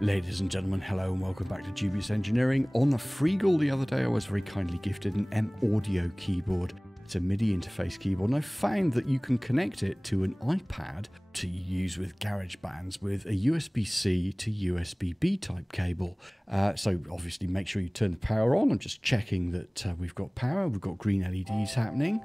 Ladies and gentlemen, hello and welcome back to Dubious Engineering. On the Freegle the other day, I was very kindly gifted an M Audio keyboard. It's a MIDI interface keyboard, and I found that you can connect it to an iPad to use with GarageBands with a USB C to USB B type cable. Uh, so, obviously, make sure you turn the power on. I'm just checking that uh, we've got power, we've got green LEDs happening.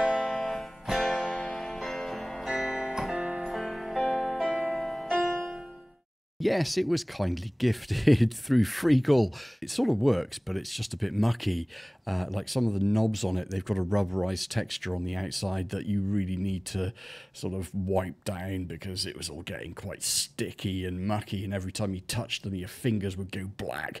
Yes, it was kindly gifted through Freegle. It sort of works, but it's just a bit mucky. Uh, like some of the knobs on it, they've got a rubberized texture on the outside that you really need to sort of wipe down because it was all getting quite sticky and mucky, and every time you touched them, your fingers would go black.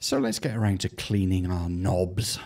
So let's get around to cleaning our knobs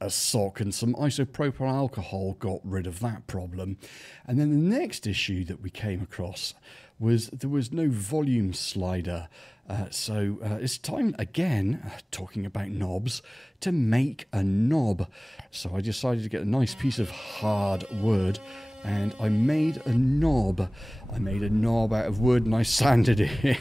a sock and some isopropyl alcohol got rid of that problem. And then the next issue that we came across was there was no volume slider. Uh, so uh, it's time again, uh, talking about knobs, to make a knob. So I decided to get a nice piece of hard wood and I made a knob. I made a knob out of wood and I sanded it.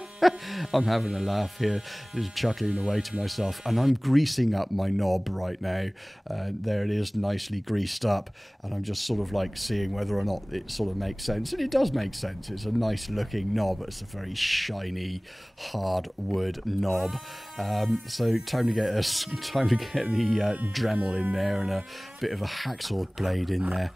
I'm having a laugh here, just chuckling away to myself, and I'm greasing up my knob right now. Uh, there it is, nicely greased up, and I'm just sort of like seeing whether or not it sort of makes sense. And it does make sense. It's a nice looking knob. It's a very shiny, hard wood knob. Um, so time to get a time to get the uh, Dremel in there and a bit of a hacksaw blade in there,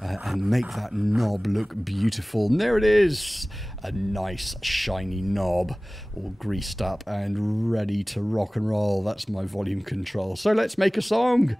uh, and make that knob look beautiful. And there it is, a nice shiny knob all greased up and ready to rock and roll. That's my volume control. So let's make a song.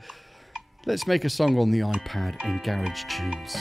Let's make a song on the iPad in Garage Tunes.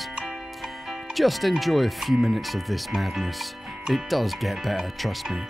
Just enjoy a few minutes of this madness. It does get better, trust me.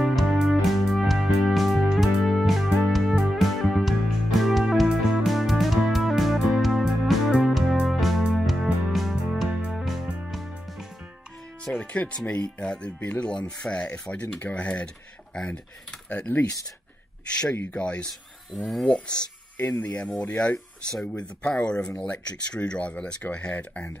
Occurred to me uh, that it would be a little unfair if I didn't go ahead and at least show you guys what's in the M Audio. So with the power of an electric screwdriver, let's go ahead and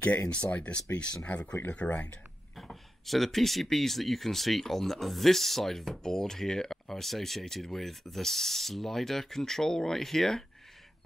get inside this beast and have a quick look around. So the PCBs that you can see on this side of the board here are associated with the slider control right here.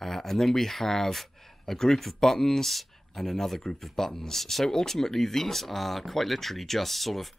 Uh, and then we have a group of buttons and another group of buttons. So ultimately, these are quite literally just sort of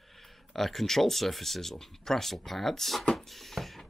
uh, control surfaces or pressel pads.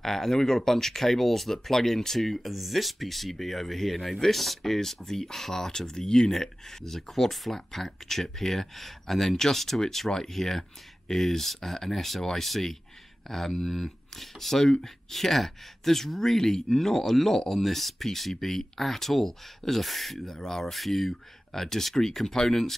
Uh, and then we've got a bunch of cables that plug into this PCB over here. Now, this is the heart of the unit. There's a quad flat pack chip here, and then just to its right here is uh, an SOIC. Um, so yeah, there's really not a lot on this PCB at all. There's a there are a few uh, discrete components,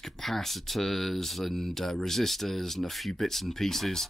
capacitors and uh, resistors, and a few bits and pieces,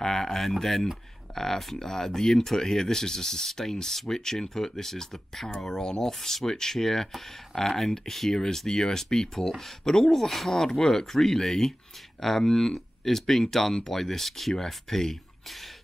uh, and then. Uh, uh, the input here, this is a sustain switch input, this is the power on off switch here, uh, and here is the USB port. But all of the hard work really um, is being done by this QFP.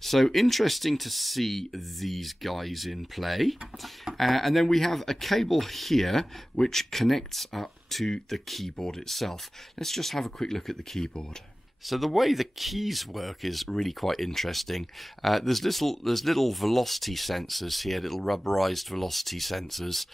So interesting to see these guys in play. Uh, and then we have a cable here which connects up to the keyboard itself. Let's just have a quick look at the keyboard. So the way the keys work is really quite interesting. Uh, there's little there's little velocity sensors here, little rubberized velocity sensors,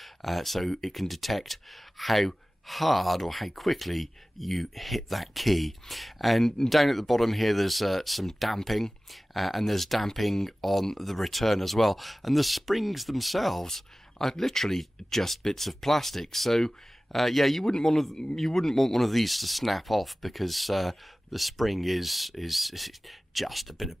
uh, so it can detect how hard or how quickly you hit that key. And down at the bottom here, there's uh, some damping, uh, and there's damping on the return as well. And the springs themselves are literally just bits of plastic. So uh, yeah, you wouldn't want to, you wouldn't want one of these to snap off because uh, the spring is, is is just a bit of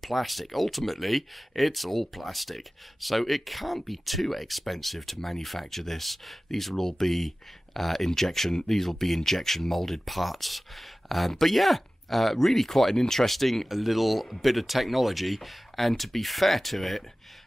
plastic. Ultimately, it's all plastic, so it can't be too expensive to manufacture this. These will all be uh, injection. These will be injection molded parts. Um, but yeah, uh, really quite an interesting little bit of technology. And to be fair to it,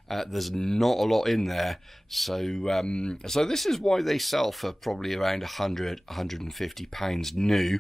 uh, there's not a lot in there. So, um, so this is why they sell for probably around 100, 150 pounds new.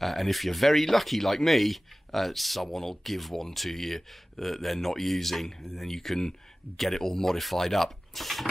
Uh, and if you're very lucky like me, uh, someone will give one to you that they're not using, and then you can get it all modified up.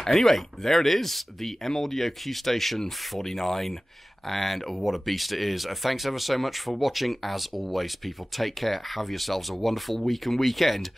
Anyway, there it is, the M Audio Keystation 49 and what a beast it is. Uh, thanks ever so much for watching. As always, people, take care. Have yourselves a wonderful week and weekend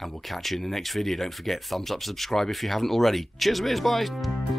and we'll catch you in the next video. Don't forget, thumbs up, subscribe if you haven't already. Cheers, beers, bye.